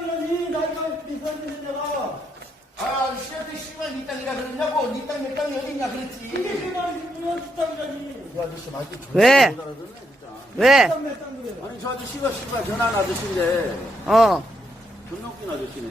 땅이라니 나이가 비싼데 내가 아, 씨한테 씨발 니 땅이라 그러냐고. 니 땅, 내 땅이 어딨냐 이게 그랬지. 그만 그만 땅이라니 이 아저씨 말도 왜? 못 알아듣네, 진짜. 왜? 땅내 땅 그래 아니, 저 아저씨가 씨발 전화한 아저씨인데. 어. 존나 웃긴 아저씨네.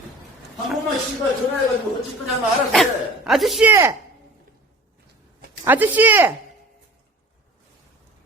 한 번만 씨발 전화해가지고 어찌 그냐면 알아서 해. 아저씨! 아저씨!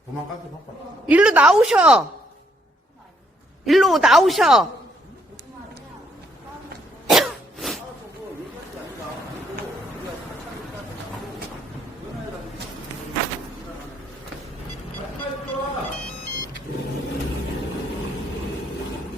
도망가게 바빠. 일로 나오셔! 일로 나오셔!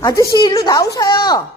아저씨 일로 나오셔요!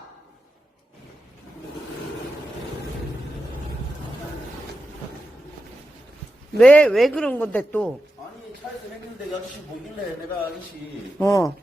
왜, 왜 그런 건데 또? 아니, 차에서 했는데 이 아저씨 보길래 내가 아저씨. 어,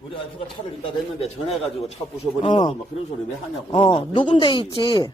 우리 아저씨가 차를 이따 댔는데 전화해가지고 차 부셔버린다고 어. 막 그런 소리 왜 하냐고. 어, 내가 녹음돼 그랬더니, 있지.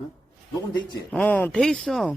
응? 녹음돼 있지? 어, 돼 있어.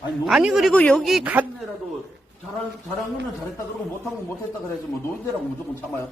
아니, 아니, 그리고 여기 가- 노인네라도 잘한, 잘한 거는 잘했다 그러고 못한 건 못했다 그래야지 뭐 노인네라고 무조건 참아요.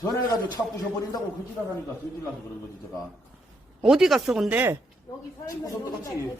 전화해가지고 차 부셔버린다고 그 지랄하니까 성질나서 그런 거지 제가. 어디 갔어, 근데? 친구 손 똑같이